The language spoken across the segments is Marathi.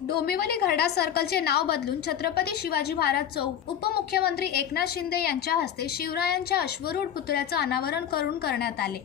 डोंबिवली घरडा सर्कलचे नाव बदलून छत्रपती शिवाजी महाराज चौक उपमुख्यमंत्री एकनाथ शिंदे यांच्या हस्ते शिवरायांच्या अश्वरूढ पुतळ्याचं अनावरण करून करण्यात आले.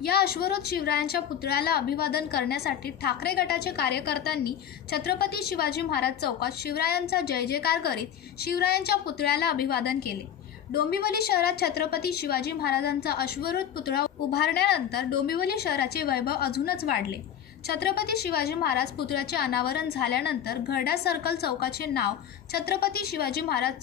या अश्वरूढ शिवरायांच्या पुतळ्याला अभिवादन करण्यासाठी ठाकरे गटाचे कार्यकर्त्यांनी छत्रपती शिवाजी महाराज चौकात शिवरायांचा जय जयकार करीत शिवरायांच्या पुतळ्याला अभिवादन केले. डोंबिवली शहरात छत्रपती शिवाजी महाराजांचा अश्वरूढ पुतळा उभारण्यानंतर डोंबिवली शहराचे वैभव अजूनच वाढले. छत्रपती शिवाजी महाराज पुतळ्याचे अनावरण झाल्यानंतर घरडा सर्कल चौकाचे नाव छत्रपती शिवाजी महाराज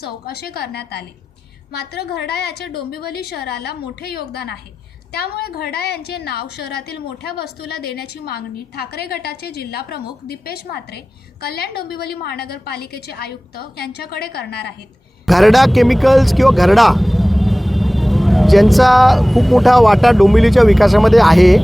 चौक असे करण्यात आले. मात्र घरडा याचे डोंबिवली शहराला मोठे योगदान आहे. त्यामुळे घरडा यांचे नाव शहरातील मोठ्या वस्तूला देण्याची मागणी ठाकरे गटाचे जिल्हा प्रमुख दीपेश म्हात्रे कल्याण डोंबिवली महानगरपालिकेचे आयुक्त यांच्याकडे करणार आहेत. घरडा केमिकल्स किंवा घरडा ज्यांचा खूप मोठा वाटा डोंबिवलीच्या विकासामध्ये आहे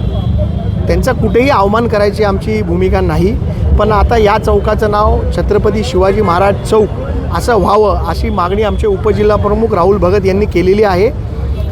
त्यांचा कुठेही अवमान करायची आमची भूमिका नाही. पण आता या चौकाचं नाव छत्रपती शिवाजी महाराज चौक असं व्हावं अशी मागणी आमचे उपजिल्हा प्रमुख राहुल भगत यांनी केलेली आहे.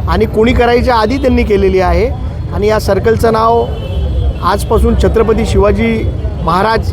आणि कोणी करायच्या आधी त्यांनी केलेली आहे. आणि या सर्कलचं नाव आजपासून छत्रपती शिवाजी महाराज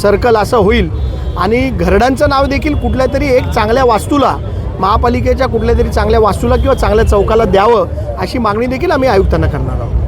सर्कल असं होईल. आणि घरडांचं नाव देखील कुठल्या तरी एक चांगल्या वास्तूला महापालिकेच्या कुठल्या तरी चांगल्या वास्तूला किंवा चांगल्या चौकाला द्यावं अशी मागणी देखील आम्ही आयुक्तांना करणार आहोत.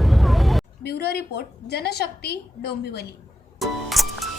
रिपोर्ट जनशक्ती डोंबिवली.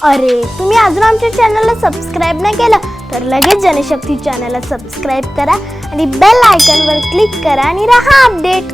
अरे तुम्ही अजून आमच्या चॅनलला सबस्क्राईब नाही केलं तर लगेच जनशक्ती चॅनलला सबस्क्राईब करा आणि बेल आयकॉनवर क्लिक करा आणि राहा अपडेट